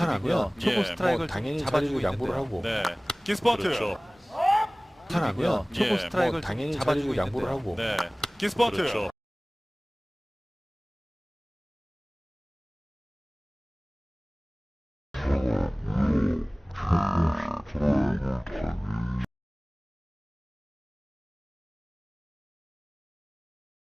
하고요. 초보 예, 스트라이크를 뭐 당연히 잡아주고 양보를. 하고 네. 기스펀트. 그렇죠. 하고요. 초보 예, 스트라이크를 뭐 당연히 잡아주고 양보를. 하고 네. 기스펀트. 그렇죠.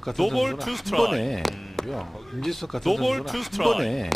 같은 노볼 투한 스트라이크. 음. 같은 노볼 투한 스트라이크.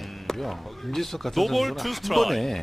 같은 노볼 투한 스트라이크.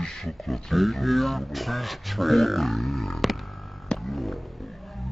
Discotecnia History.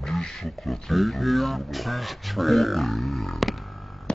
Discotecnia History.